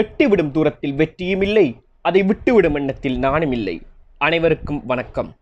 எட்டிவிடும் தூரத்தில் வெற்றியும் இல்லை அதை விட்டுவிடும் எண்ணத்தில் நானும் இல்லை. அனைவருக்கும் வணக்கம்.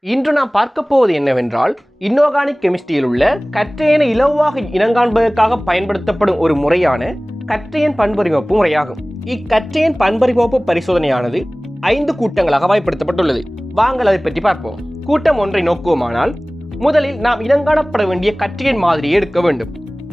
இன்று நாம் பார்க்க போவது என்னவென்றால் இன்னோகானிக் கெமிஸ்ட்ரியில் உள்ள கற்றையனை இலவாக இனங்காண்பதற்காக பயன்படுத்தப்படும் ஒரு முறையான கற்றையன் பண்பறிவப்பு முறையாகும். இக்கற்றையன் பண்பறிவப்பு பரிசோதனையானது ஐந்து கூட்டங்களாக வாய்ப்படுத்தப்பட்டுள்ளது. வாங்கள் அதை பற்றி பார்ப்போம். கூட்டம் ஒன்றை நோக்குவோமானால் முதலில் நாம் இனங்காணப்பட வேண்டிய கற்றையன் மாதிரியை எடுக்க வேண்டும்.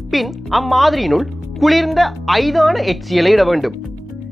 பின் அம்மாதிரியினுள் குளிர்ந்த ஐதான எச்சியலை இட வேண்டும்.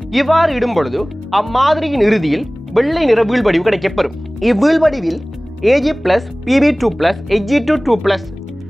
இவ்வாறு இடும் பொழுது அம்மாதிரியின் இறுதியில் வெள்ளை நிற வீழ்வடிவு கிடைக்கப்பெறும். இவ்வீழ்வடிவில் AG plus PB two plus AG two two plus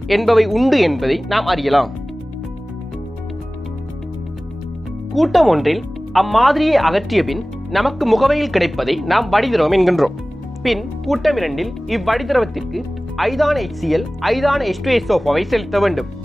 என்பவை உண்டு என்பதை நாம் அறியலாம். கூட்டம் ஒன்றில் அம்மாதிரியை அகற்றிய பின் நமக்கு முகவையில் கிடைப்பதை நாம் வடிதிரவம் என்கின்றோம். பின் கூட்டம் இரண்டில் இவ்வடிதிரவத்திற்கு ஐதான HCl ஐதான H2SO4 செலுத்த வேண்டும்.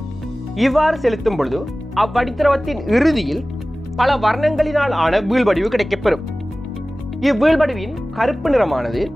இவ்வாறு செலுத்தும் பொழுது அவ்வடித்திரவத்தின் இறுதியில் பல வர்ணங்களினால் ஆன வீழ்வடிவு கிடைக்கப்பெறும். இவ்வீழ்வடிவின் கருப்பு நிறமானது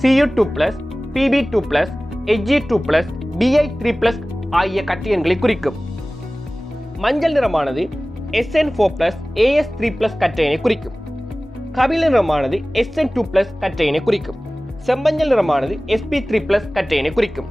CU two plus PB two plus HG two plus BI three plus ஆகிய கட்டியன்களை குறிக்கும். மஞ்சள் நிறமானது SN four plus AS three plus கற்றையினை குறிக்கும். கபில நிறமானது எஸ்என் டூ பிளஸ் கற்றையினை குறிக்கும். செம்மஞ்சள் நிறமானது எஸ்பி த்ரீ பிளஸ் கற்றையினை குறிக்கும்.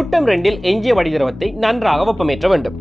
கூட்டம் ரெண்டில் எஞ்சிய வடிதிரவத்தை நன்றாக வெப்பமேற்ற வேண்டும்.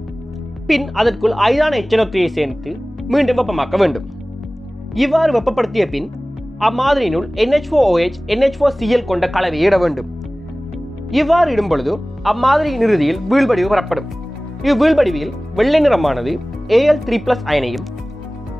பின் அதற்குள் ஐரான எச்சனொத்தியை சேர்த்து மீண்டும் வெப்பமாக்க வேண்டும். இவ்வாறு வெப்பப்படுத்திய பின் அம்மாதிரியினுள் NH4OH NH4Cl கொண்ட கலவையை இட வேண்டும். இவ்வாறு இடும் பொழுது அம்மாதிரியின் இறுதியில் வீழ்வடிவு பெறப்படும் இவ்வீழ்வடிவில் வெள்ளை நிறமானது ஏஎல் த்ரீ பிளஸ் அயனையும்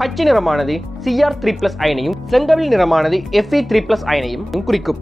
பச்சை நிறமானது சிஆர் த்ரீ பிளஸ் அயனையும் செங்கவில் நிறமானது எஃப்இ த்ரீ பிளஸ் அயனையும் குறிக்கும்.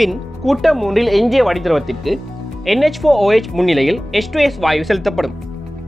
பின் கூட்டம் மூன்றில் எஞ்சிய வடிதிரவத்திற்கு NH4OH முன்னிலையில் H2S வாயு செலுத்தப்படும்.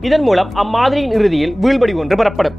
இதன் மூலம் அம்மாதிரியின் இறுதியில் வீழ்வடிவு ஒன்று பெறப்படும்.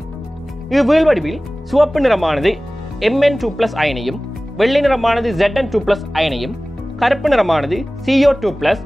இவ்வீழ்வடிவில் சிவப்பு நிறமானது எம்என் டூ பிளஸ் அயனையும் வெள்ளை நிறமானது ஜெட்என் டூ பிளஸ் அயனையும் கருப்பு நிறமானது CO two plus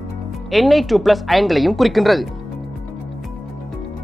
NI two plus அயன்களையும் குறிக்கின்றது.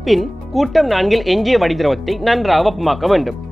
பின் கூட்டம் நான்கில் எஞ்சிய வடிதிரவத்தை நன்றாக வெப்பமாக்க வேண்டும்.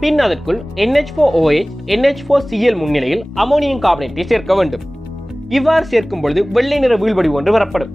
பின் அதற்குள் NH4OH NH4Cl முன்னிலையில் அமோனியம் கார்பனேட்டை சேர்க்க வேண்டும். இவ்வாறு சேர்க்கும் பொழுது வெள்ளை நிற வீழ்வடிவு ஒன்று வரப்படும்.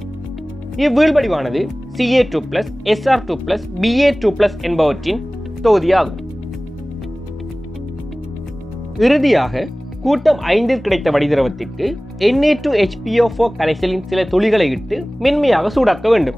இவ்வீழ்வடிவானது CA two plus SR two plus BA two plus என்பவற்றின் தொகுதியாகும். இறுதியாக கூட்டம் ஐந்தில் கிடைத்த வடிதிரவத்திற்கு என்ஏ டு ஹெச்பிஓ ஃபோ கரைசலின் சில துளிகளை இட்டு மென்மையாக சூடாக்க வேண்டும்.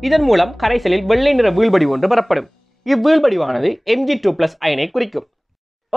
இதன் மூலம் கரைசலில் வெள்ளை நிற வீழ்படி ஒன்று பெறப்படும் இவ்வீழ்படிவானது எம்ஜி டூ பிளஸ் அயனை குறிக்கும்.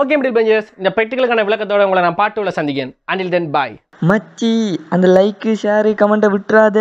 ஓகே மிடில் பெஞ்சர்ஸ் இந்த பெட்டிகளுக்கான விளக்கத்தோட உங்களை நான் பாட்டுள்ள சந்திக்கிறேன். அண்டில் தென் பாய் மச்சி அந்த லைக்கு ஷேரு கமெண்ட்டை விட்டுறாத.